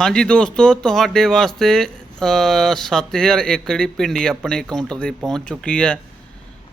ਹਾਂਜੀ ਦੋਸਤੋ ਤੁਹਾਡੇ ਵਾਸਤੇ ਅ, 7000 ਏਕੜ ਜਿਹੜੀ ਭਿੰਡੀ ਆਪਣੇ ਕਾਊਂਟਰ ਤੇ ਪਹੁੰਚ ਚੁੱਕੀ ਹੈ।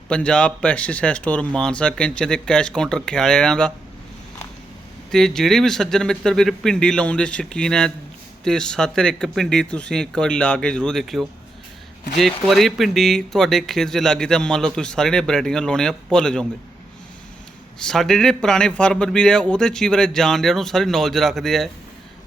ਪੰਜਾਬ ਪੈਸਟੀਸਾਈਡ ਸਟੋਰ ਮਾਨਸਾ ਕਿੰਚੇ ਦੇ ਕੈਸ਼ ਕਾਊਂਟਰ ਖਿਆਲਿਆਂ ਦਾ। ਤੇ ਜਿਹੜੇ ਵੀ ਸੱਜਣ ਮਿੱਤਰ ਵੀਰ ਭਿੰਡੀ ਲਾਉਣ ਦੇ ਸ਼ੌਕੀਨ ਹੈ ਤੇ 7000 ਇੱਕ ਭਿੰਡੀ ਤੁਸੀਂ ਇੱਕ ਵਾਰੀ ਲਾ ਕੇ ਜ਼ਰੂਰ ਦੇਖਿਓ। ਜੇ ਇੱਕ ਵਾਰੀ ਭਿੰਡੀ ਤੁਹਾਡੇ ਖੇਤ 'ਚ ਲੱਗੀ ਤਾਂ ਮੰਨ ਲਓ ਤੁਸੀਂ ਸਾਰੀਆਂ ਵੈਰਾਈਟੀਆਂ ਲਾਉਣੀਆਂ ਭੁੱਲ ਜਾਓਗੇ। ਸਾਡੇ ਜਿਹੜੇ ਪੁਰਾਣੇ ਫਾਰਮਰ ਵੀਰ ਆ ਉਹਦੇ ਚੀਵਰੇ ਜਾਣਦੇ ਉਹਨੂੰ ਸਾਰੀ ਨੌਲੇਜ ਰੱਖਦੇ ਆ।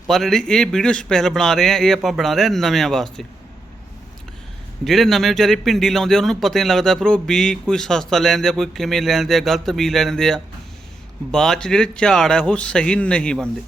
ਪਰ ਜਿਹੜੀ ਇਹ ਵੀਡੀਓ ਸਪੈਸ਼ਲ ਬਣਾ ਰਹੇ ਆ, ਇਹ ਆਪਾਂ ਬਣਾ ਰਹੇ ਆ ਨਵਿਆਂ ਵਾਸਤੇ। ਜਿਹੜੇ ਨਵੇਂ ਵਿਚਾਰੇ ਭਿੰਡੀ ਲਾਉਂਦੇ ਆ, ਉਹਨਾਂ ਨੂੰ ਪਤਾ ਨਹੀਂ ਲੱਗਦਾ ਪਰ ਉਹ ਬੀ ਕੋਈ ਸਸਤਾ ਲੈਂਦੇ ਆ, ਕੋਈ ਕਿਵੇਂ ਲੈਂਦੇ ਆ, ਗਲਤ ਬੀ ਲੈ ਲੈਂਦੇ ਆ। ਬਾਅਦ ਚ ਜਿਹੜੇ ਝਾੜ ਆ, ਉਹ ਸਹੀ ਨਹੀਂ ਬਣਦੇ।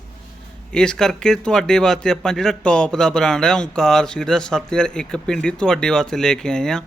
ਇਸ ਕਰਕੇ ਤੁਹਾਡੇ ਵਾਸਤੇ ਆਪਾਂ ਜਿਹੜਾ ਟੌਪ ਦਾ ਬ੍ਰਾਂਡ ਹੈ ਓਂਕਾਰ ਸੀਡ ਦਾ 7001 ਭਿੰਡੀ ਤੁਹਾਡੇ ਵਾਸਤੇ ਲੈ ਕੇ ਆਏ ਆ।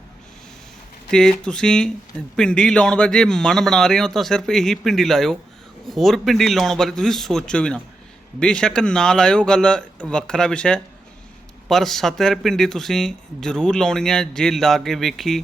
ਤੇ ਤੁਸੀਂ ਭਿੰਡੀ ਲਾਉਣ ਬਾਰੇ ਜੇ ਮਨ ਬਣਾ ਰਹੇ ਹੋ, ਤਾਂ ਸਿਰਫ ਇਹੀ ਭਿੰਡੀ ਲਾਇਓ। ਹੋਰ ਭਿੰਡੀ ਲਾਉਣ ਬਾਰੇ ਤੁਸੀਂ ਸੋਚੋ ਵੀ ਨਾ। ਬੇਸ਼ੱਕ ਨਾ ਲਾਇਓ ਗੱਲ ਵੱਖਰਾ ਵਿਸ਼ਾ ਹੈ। ਪਰ 7000 ਭਿੰਡੀ ਤੁਸੀਂ ਜ਼ਰੂਰ ਲਾਉਣੀ ਹੈ। ਜੇ ਲਾ ਕੇ ਵੇਖੀ,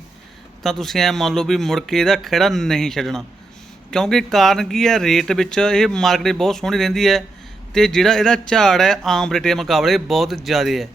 ਤਾਂ ਤੁਸੀਂ ਐ ਮੰਨ ਲਓ ਵੀ ਮੁੜ ਕੇ ਇਹਦਾ ਖੇੜਾ ਨਹੀਂ ਛੱਡਣਾ। ਕਿਉਂਕਿ ਕਾਰਨ ਕੀ ਹੈ? ਰੇਟ ਵਿੱਚ ਇਹ ਮਾਰਕੀਟ ਬਹੁਤ ਸੋਹਣੀ ਰਹਿੰਦੀ ਹੈ ਤੇ ਜਿਹੜਾ ਇਹਦਾ ਝਾੜ ਹੈ, ਆਮ ਰੇਟੇ ਮੁਕਾਬਲੇ ਬਹੁਤ ਜ਼ਿਆਦਾ ਹੈ।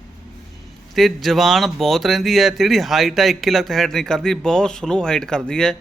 ਤੇ ਜਵਾਨ ਬਹੁਤ ਰਹਿੰਦੀ ਹੈ ਤੇ ਜਿਹੜੀ ਹਾਈਟ ਹੈ 1 ਲੱਖ ਹਾਈਟ ਨਹੀਂ ਕਰਦੀ, ਬਹੁਤ ਸਲੋ ਹਾਈਟ ਕਰਦੀ ਹੈ।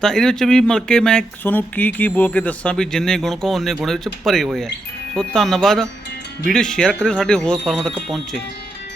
ਤਾਂ ਇਹਦੇ ਵਿੱਚ ਵੀ ਮਿਲ ਕੇ ਮੈਂ ਤੁਹਾਨੂੰ ਕੀ ਕੀ ਬੋਲ ਕੇ ਦੱਸਾਂ ਵੀ ਜਿੰਨੇ ਗੁਣ ਕੋ ਉਹਨੇ ਗੁਣ ਵਿੱਚ ਭਰੇ ਹੋਏ ਆ ਸੋ ਧੰਨਵਾਦ। ਵੀਡੀਓ ਸ਼ੇਅਰ ਕਰਿਓ ਸਾਡੇ ਹੋਰ ਫਾਰਮਾਂ ਤੱਕ ਪਹੁੰਚੇ।